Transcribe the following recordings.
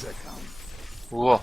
Czekam. Ło.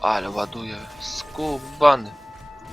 Ale ładuje. Skubany.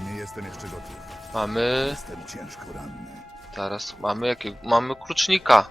Nie jestem jeszcze gotów. Mamy... Jestem ciężko ranny. Teraz mamy jakiego? Mamy klucznika.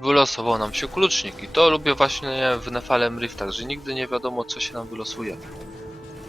Wylosował nam się klucznik i to lubię właśnie w Nefalem Riftach, że nigdy nie wiadomo co się nam wylosuje.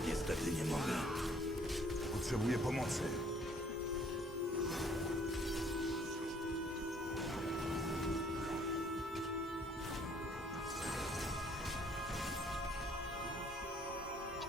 Niestety nie mogę. Potrzebuję pomocy.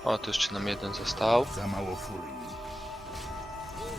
O, tu jeszcze nam jeden został. Za mało furii.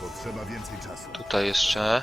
Potrzeba więcej czasu. Tutaj jeszcze.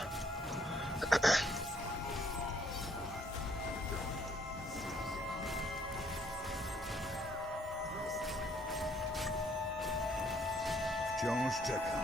Wciąż czekam.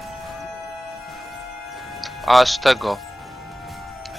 Aż tego.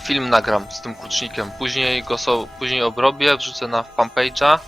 Film nagram z tym klucznikiem. Później go so, później obrobię, wrzucę na fanpage'a.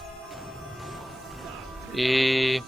I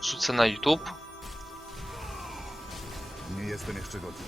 wrzucę na YouTube. Nie jestem jeszcze gotów.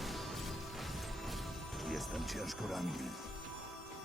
Jestem ciężko ranny.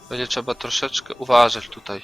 Będzie trzeba troszeczkę uważać tutaj.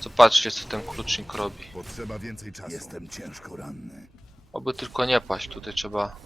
Zobaczcie co ten klucznik robi. Potrzeba więcej czasu. Jestem ciężko ranny. Oby tylko nie paść, tutaj trzeba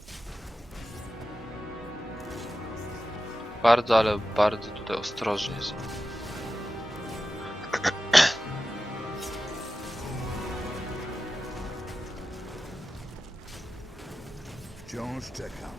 bardzo, ale bardzo tutaj ostrożnie jest. Wciąż czekam.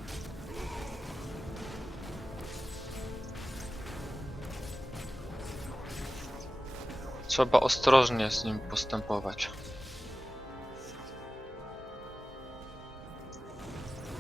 Trzeba ostrożnie z nim postępować.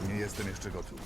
Nie jestem jeszcze gotów.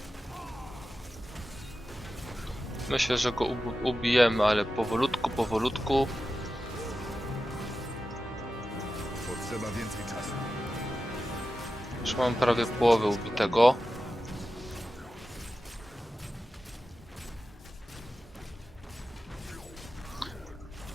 Myślę, że go ubijemy, ale powolutku, powolutku. Potrzeba więcej czasu. Już mam prawie połowę ubitego.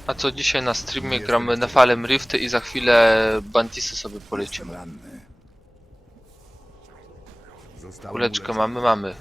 A co dzisiaj na streamie gramy Nefalem Rifty i za chwilę Bantisy sobie polecimy. Kuleczkę mamy, mamy.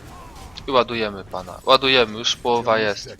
I ładujemy pana. Ładujemy, już połowa jest.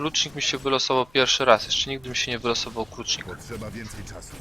Klucznik mi się wylosował pierwszy raz. Jeszcze nigdy mi się nie wylosował klucznik. Potrzeba więcej czasu.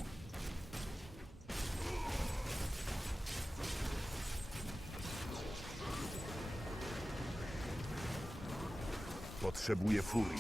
Potrzebuję furii.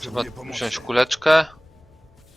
Trzeba wziąć kuleczkę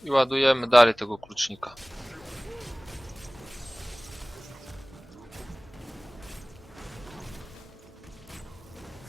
i ładujemy dalej tego klucznika.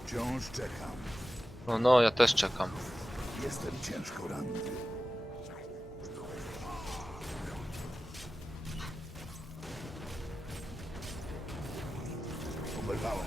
Wciąż czekam. No, no, ja też czekam. Jestem ciężko ranny. Oberwałem.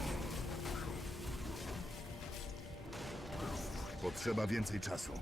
Potrzeba więcej czasu.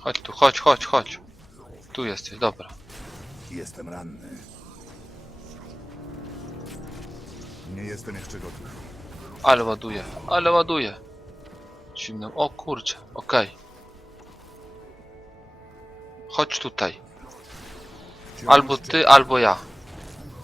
Chodź tu, chodź, chodź, chodź. Tu jesteś, dobra. Jestem ranny. Nie jestem jeszcze gotów. Ale ładuje, ale ładuje. Zimno. O kurczę, okej. Chodź tutaj. Albo ty, albo ja.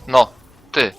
No, ty.